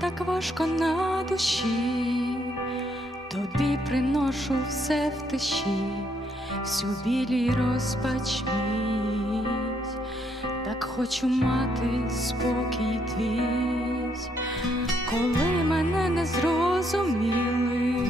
так важко на душі, тобі приношу все в тиші, всю білі розпач мій. так хочу мати спокій твій, коли мене не зрозуміли,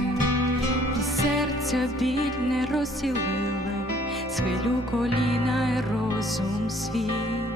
і серця біль не розділили, схилю коліна і розум свій,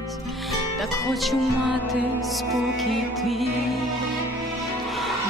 так хочу мати спокій твій,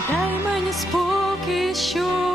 дай мені спокій, що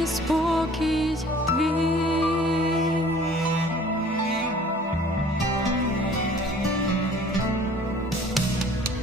мені спокій твій.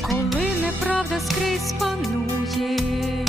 Коли неправда скрізь панує,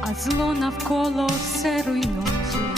а зло навколо все руйнує,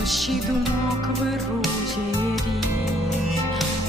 душі думок вирує рій,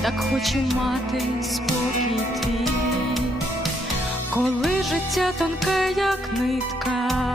так хочу мати спокій твій, коли життя тонке, як нитка,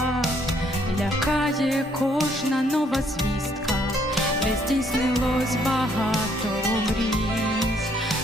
здійснилось багато мрій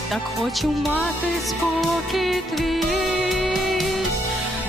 так хочу мати спокій твій,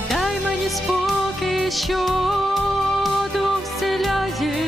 дай мені спокій, що дух зціляє,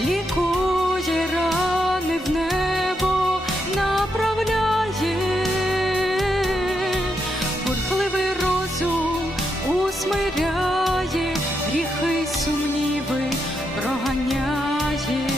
лікує рани в небо, направляє, бурхливий розум усмиряє, гріхи сумніви проганяє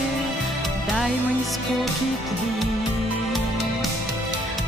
дай мені спокій твій,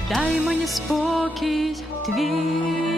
дай мені спокій твій.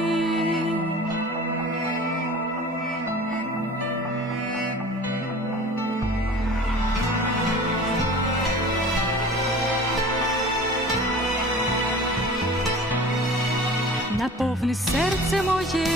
Наповни серце моє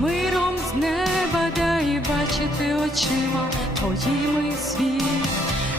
миром з неба, дай бачити очима твоїми світ,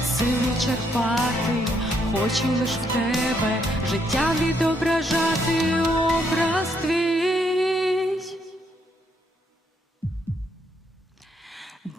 силу черпати, хочу лиш в тебе життя відображати образ твій.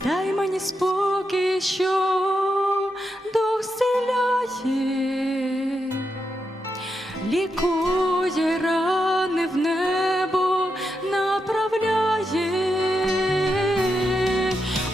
Дай мені спокій, що дух зціляє, лікує рани в небо, направляє,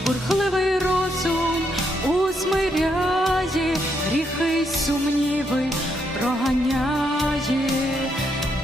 бурхливий сумніви проганяє,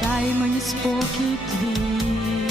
дай мені спокій твій,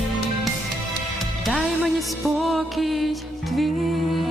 дай мені спокій твій.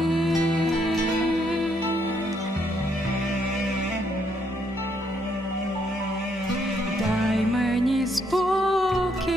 Дай мені спокій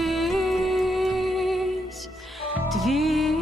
твій.